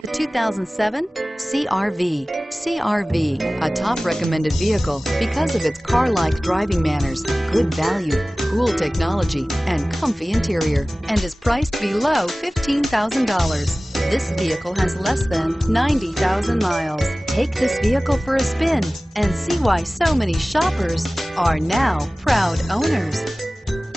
The 2007 CRV. CRV, a top recommended vehicle because of its car-like driving manners, good value, cool technology, and comfy interior, and is priced below $15,000. This vehicle has less than 90,000 miles. Take this vehicle for a spin and see why so many shoppers are now proud owners.